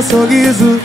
meu sorriso.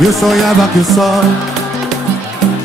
Eu sonhava que o sol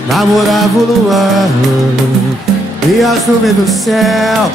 Namorava o luar. E as nuvens do céu.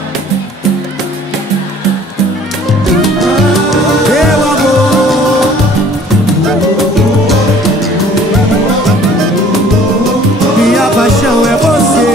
Paixão é você.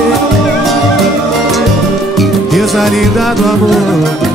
Deusa do amor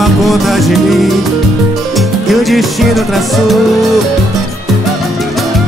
Toma conta de mim Que o destino traçou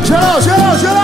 Geral, geral, geral!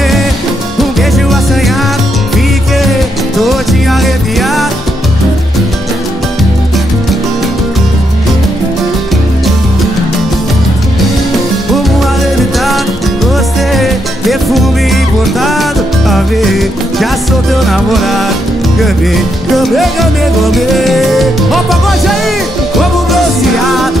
Gamei, gamei, gamei, gamei Ó pagode aí, como bronzeado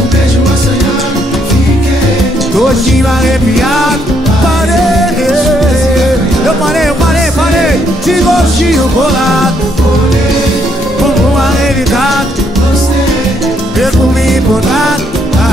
Um beijo assanhado, fiquei. Todinho arrepiado Parei. Eu parei, eu parei, parei. De gostinho colado Como um arrepiado Perfume importado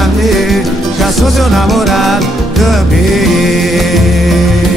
Amei Já sou teu namorado Amei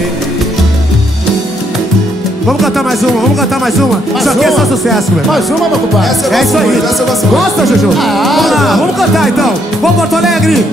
Vamos cantar mais uma, vamos cantar mais uma Isso aqui é só uma? sucesso, meu Mais uma, meu compadre. Essa eu é gosto isso aí. essa eu gosto muito. Gosta, Jojo? vamos lá, vamos cantar então. Vamos, Porto Alegre.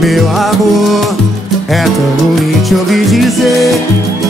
Meu amor, é tão ruim te ouvir dizer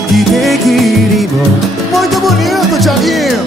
que tem que ir embora. Muito bonito, Thiaguinho.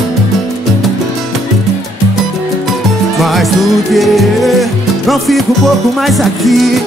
Mas tu querer, não fica um pouco mais aqui.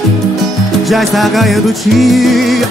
Já está ganhando dia.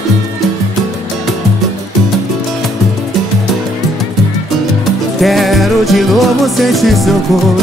Quero de novo sentir seu corpo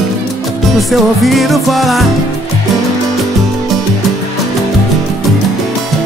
no seu ouvido falar.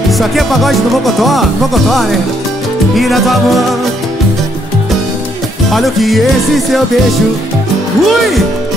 Isso aqui é pagode do Mocotó, Mocotó, né? E na tua mão, olha o que esse seu beijo. Ui!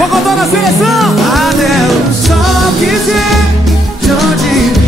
Mocotó na seleção! O sol quiser de onde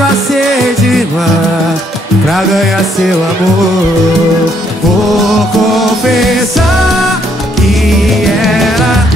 Me desfazer de mar Pra ganhar seu amor. Vou confessar Que era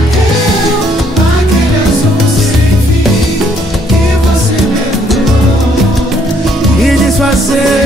Me desfazer de mar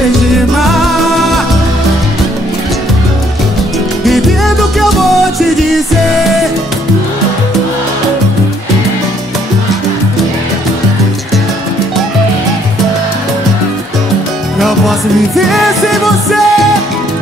Não posso viver sem você.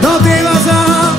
Não tem razão.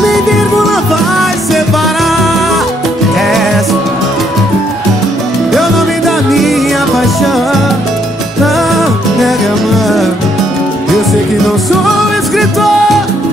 Nem vírgula vai separar. Essa. É o nome da minha paixão. Não nega amar Eu sei que não sou escritor.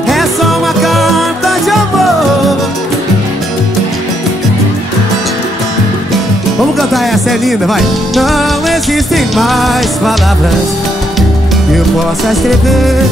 É só uma carta de amor Vamos cantar essa, é linda, vai. Não existem mais palavras Que eu possa escrever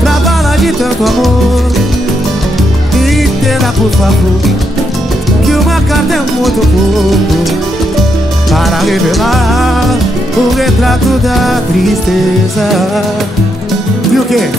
Pra falar de tanto amor. Entenda, por favor Que uma carta é muito pouco Para revelar o retrato da tristeza. E o que?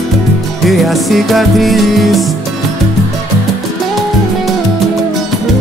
E a cicatriz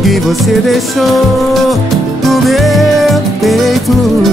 Que você deixou no meu peito.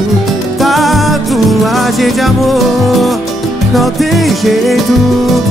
Tatuagem de amor Não tem jeito.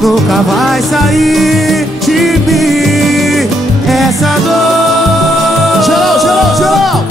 Nunca vai sair de mim Essa dor. Geral, geral, geral!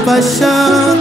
Paixão.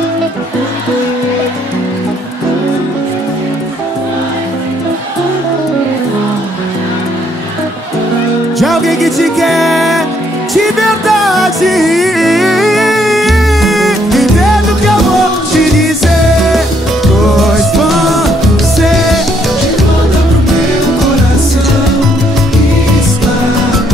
De alguém que te quer de verdade. Entendo que eu vou te dizer. Pois você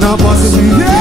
Não posso viver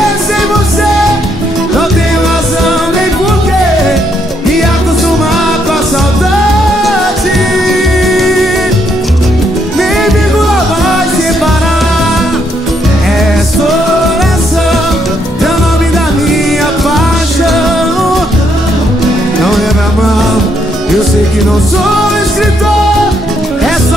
que não sou escritor